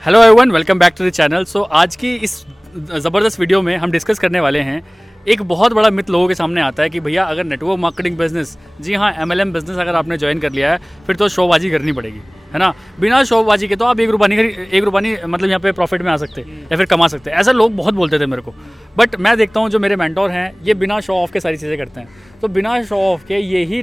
Hello everyone welcome back to the channel so आज की इस ज़बरदस्त वीडियो में हम डिस्कस करने वाले हैं एक बहुत बड़ा मित लोगों के सामने आता है कि भैया अगर नेटवर्क मार्केटिंग बिज़नेस जी हाँ एम बिज़नेस अगर आपने ज्वाइन कर लिया है, फिर तो शोबाजी करनी पड़ेगी। है ना? बिना शोबाजी के तो आप एक रुपये एक रुपये मतलब यहाँ पे प्रॉफिट में आ सकते या फिर कमा सकते। ऐसा लोग बहुत बोलते थे मेरे को। बट मैं देखता हूँ जो मेरे मैंटोर हैं ये बिना शो ऑफ़ के सारी चीज़ें करते हैं। तो बिना शो ऑफ़ के यही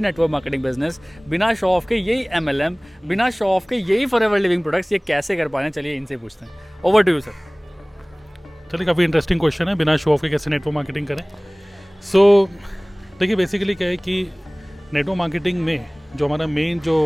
नेटवर्क मार्केटिंग बिज़नेस बिना शो ऑफ़ के यही एमएलएम बिना शो ऑफ़ के यही फॉर एवर लिविंग प्रोडक्ट्स ये कैसे कर पा रहे हैं? चलिए इनसे पूछते हैं। ओवर टू यू सर चलिए काफ़ी इंटरेस्टिंग क्वेश्चन है। बिना शो ऑफ़ के कैसे नेटवर्क मार्केटिंग करें? सो so, देखिए बेसिकली क्या है कि नेटवर्क मार्केटिंग में जो हमारा मेन जो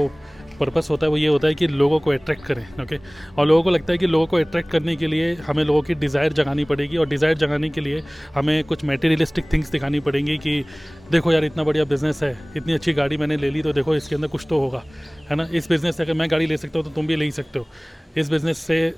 पर्पस होता है, वो ये होता है कि लोगों को अट्रैक्ट करें ओके और लोगों को लगता है कि लोगों को अट्रैक्ट करने के लिए हमें लोगों की डिज़ायर जगानी पड़ेगी और डिज़ायर जगाने के लिए हमें कुछ मेटेरियलिस्टिक थिंग्स दिखानी पड़ेंगी कि देखो यार, इतना बढ़िया बिज़नेस है, इतनी अच्छी गाड़ी मैंने ले ली तो देखो इसके अंदर कुछ तो होगा, है ना? इस बिज़नेस से अगर मैं गाड़ी ले सकता हूँ तो तुम भी ले ही सकते हो। इस बिज़नेस से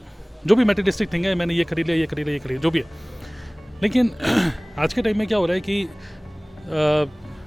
जो भी मेटेरियलिस्टिक थिंग है, मैंने ये खरीद लिया, ये खरीद लिया, ये खरीद जो भी है। लेकिन आज के टाइम में क्या हो रहा है कि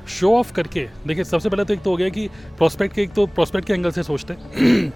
शो ऑफ़ करके, देखिए, सबसे पहले तो एक तो हो गया कि प्रोस्पेक्ट के, एक तो प्रोस्पेक्ट के एंगल से सोचते हैं।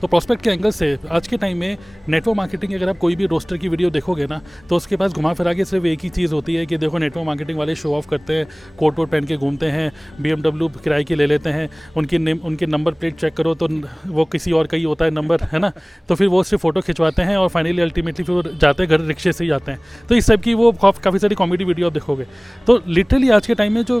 तो प्रोस्पेक्ट के एंगल से, आज के टाइम में नेटवर्क मार्केटिंग अगर आप कोई भी रोस्टर की वीडियो देखोगे ना तो उसके पास घुमा फिरा के सिर्फ़ एक ही चीज़ होती है कि देखो नेटवर्क मार्केटिंग वाले शो ऑफ़ करते हैं कोट वोट पहन के घूमते हैं बीएमडब्ल्यू किराए की ले लेते हैं, उनकी उनके नंबर प्लेट चेक करो तो वो किसी और का ही होता है नंबर है ना? तो फिर वो सिर्फ़ फ़ोटो खिंचवाते हैं और फाइनली अल्टीमेटली फिर वो जाते हैं, घर रिक्शे से ही जाते हैं। तो इस टाइप की वो काफ़ी सारी कॉमेडी वीडियो आप देखोगे। तो लिटरली आज के टाइम में जो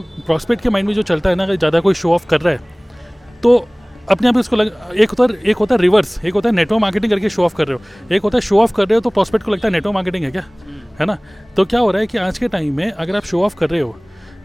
प्रॉस्पेक्ट के माइंड में जो चलता है ना, अगर ज़्यादा कोई शो ऑफ़ कर रहा है तो अपने आप इसको लग एक होता है एक होता है रिवर्स एक होता है नेटवर्क मार्केटिंग करके शो ऑफ़ कर रहे हो। एक होता है शो ऑफ़ कर रहे हो तो प्रॉस्पेक्ट को लगता है नेटवर्क मार्केटिंग है क्या? है ना? तो क्या हो रहा है कि आज के टाइम में अगर आप शो ऑफ़ कर रहे हो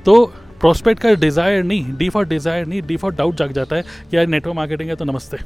तो प्रॉस्पेक्ट का डिज़ायर नहीं डी फॉर डिज़ायर नहीं डी फॉर डाउट जाग जाता है कि यार नेटवर्क मार्केटिंग है तो नमस्ते।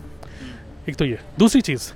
एक तो ये। दूसरी चीज़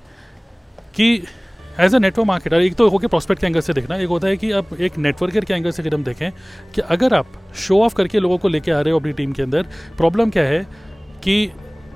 कि एज अ नेटवर्क मार्केटर एक तो हो गया प्रॉस्पेक्ट के एंगल से देखना एक होता है कि आप एक नेटवर्कर के एंगल से अगर हम देखें कि अगर आप शो ऑफ़ करके लोगों को लेके आ रहे हो अपनी टीम के अंदर प्रॉब्लम क्या है कि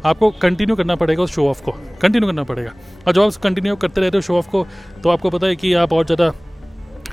आपको कंटिन्यू करना पड़ेगा उस शो ऑफ़ को। कंटिन्यू करना पड़ेगा। और जब आप कंटिन्यू करते रहते हो शो ऑफ़ को तो आपको पता है कि आप और ज़्यादा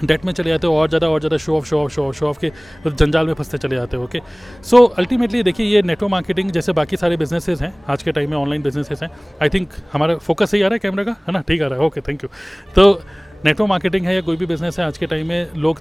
डेट में चले जाते हो, और ज़्यादा और ज़्यादा show off show off show off show off के जंजाल में फंसते चले जाते हो ओके सो अल्टीमेटली देखिए, ये नेटवर्क मार्केटिंग जैसे बाकी सारे बिजनेसेस हैं, आज के टाइम में ऑनलाइन बिजनेसेस हैं आई थिंक हमारा फोकस सही आ रहा है कैमरा का? है ना? ठीक आ रहा है। ओके थैंक यू तो नेटवर्क मार्केटिंग है या कोई भी बिज़नेस है, आज के टाइम में लोग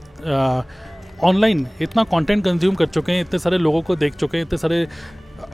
ऑनलाइन इतना कंटेंट कंज्यूम कर चुके हैं, इतने सारे लोगों को देख चुके हैं, इतने सारे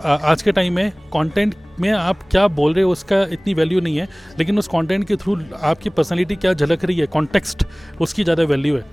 आज के टाइम में कंटेंट में आप क्या बोल रहे हो उसका इतनी वैल्यू नहीं है लेकिन उस कंटेंट के थ्रू आपकी पर्सनैलिटी क्या झलक रही है कॉन्टेक्स्ट उसकी ज़्यादा वैल्यू है।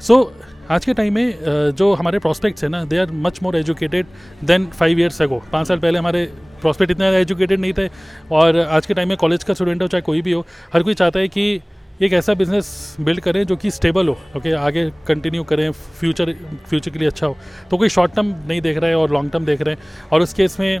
सो so, आज के टाइम में जो हमारे प्रॉस्पेक्ट्स हैं ना they are much more educated than five years ago पाँच साल पहले हमारे प्रॉस्पेक्ट इतने एजुकेटेड नहीं थे और आज के टाइम में कॉलेज का स्टूडेंट हो चाहे कोई भी हो हर कोई चाहता है कि एक ऐसा बिज़नेस बिल्ड करें जो कि स्टेबल हो ओके आगे कंटिन्यू करें फ्यूचर फ्यूचर के लिए अच्छा हो। तो कोई शॉर्ट टर्म नहीं देख रहा है और लॉन्ग टर्म देख रहे हैं। और उस केस में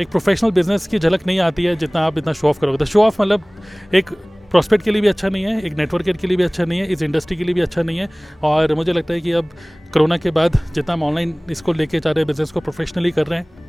एक प्रोफेशनल बिज़नेस की झलक नहीं आती है जितना आप इतना शो ऑफ़ करोगे। तो शो ऑफ़ मतलब एक प्रॉस्पेक्ट के लिए भी अच्छा नहीं है, एक नेटवर्क के लिए भी अच्छा नहीं है, इस इंडस्ट्री के लिए भी अच्छा नहीं है। और मुझे लगता है कि अब कोरोना के बाद जितना हम ऑनलाइन इसको लेके जा रहे हैं बिज़नेस को प्रोफेशनली कर रहे हैं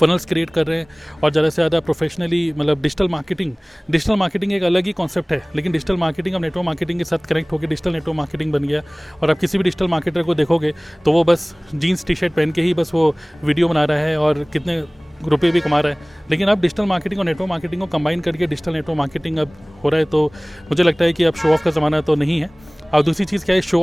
फनल्स क्रिएट कर रहे हैं और ज़्यादा से ज़्यादा प्रोफेशनली मतलब डिजिटल मार्केटिंग डिजिटल मार्केटिंग एक अलग ही कॉन्सेप्ट है, लेकिन डिजिटल मार्केटिंग अब नेटवर्क मार्केटिंग के साथ कनेक्ट होकर डिजिटल नेटवर्क मार्केटिंग बन गया और आप किसी भी डिजिटल मार्केटर को देखोगे तो वो बस जीन्स टी शर्ट पहन के ही बस वो वीडियो बना रहा है और कितने रुपये भी कमा रहा है। लेकिन अब डिजिटल मार्केटिंग और नेटवर्क मार्केटिंग को कंबाइन करके डिजिटल नेटवर्क मार्केटिंग अब हो रहा है तो मुझे लगता है कि अब शो ऑफ़ का ज़माना तो नहीं है। और दूसरी चीज़ क्या है शो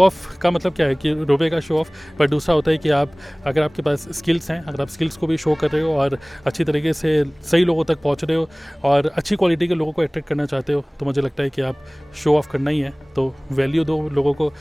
ऑफ़ का मतलब क्या है कि रुपये का शो ऑफ़ पर दूसरा होता है कि आप, अगर आपके पास स्किल्स हैं, अगर आप स्किल्स को भी शो कर रहे हो और अच्छी तरीके से सही लोगों तक पहुँच रहे हो और अच्छी क्वालिटी के लोगों को अट्रैक्ट करना चाहते हो तो मुझे लगता है कि आप शो ऑफ़ करना ही है। तो वैल्यू दो लोगों को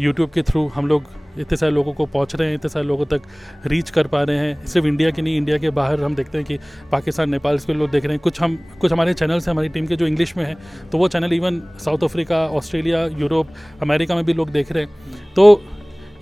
यूट्यूब के थ्रू हम लोग इतने सारे लोगों को पहुँच रहे हैं, इतने सारे लोगों तक रीच कर पा रहे हैं। सिर्फ़ इंडिया के नहीं इंडिया के बाहर हम देखते हैं कि पाकिस्तान नेपाल से लोग देख रहे हैं। कुछ हम, कुछ हमारे चैनल्स हैं, हमारी टीम के जो इंग्लिश में हैं तो वो channel even South Africa Australia Europe America में भी लोग देख रहे हैं। तो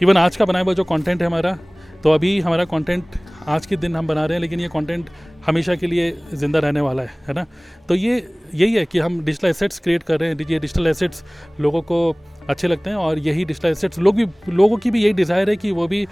इवन आज का बनाया हुआ जो कॉन्टेंट है हमारा तो अभी हमारा कंटेंट आज के दिन हम बना रहे हैं लेकिन ये कंटेंट हमेशा के लिए ज़िंदा रहने वाला है है ना? तो ये यही है कि हम डिजिटल एसेट्स क्रिएट कर रहे हैं। ये डिजिटल एसेट्स लोगों को अच्छे लगते हैं और यही डिजिटल एसेट्स लोग भी लोगों की भी यही डिज़ायर है कि वो भी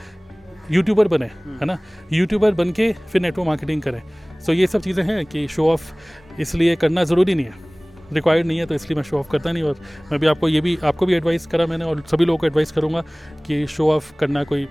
यूट्यूबर बने है ना? यूट्यूबर बन के फिर नेटवर्क मार्केटिंग करें। सो ये सब चीज़ें हैं कि शो ऑफ़ इसलिए करना ज़रूरी नहीं है। रिक्वायर्ड नहीं है तो इसलिए मैं शो ऑफ़ करता नहीं और मैं भी आपको ये भी आपको भी एडवाइस करा मैंने और सभी लोगों को एडवाइस करूँगा कि शो ऑफ़ करना कोई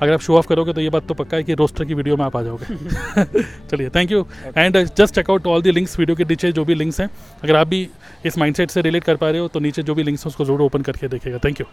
अगर आप शो ऑफ़ करोगे तो ये बात तो पक्का है कि रोस्टर की वीडियो में आप आ जाओगे। चलिए thank you and just check out all the links video के नीचे जो भी लिंक्स हैं। अगर आप भी इस माइंडसेट से रिलेट कर पा रहे हो तो नीचे जो भी लिंक्स हैं, उसको ज़रूर ओपन करके देखेगा थैंक यू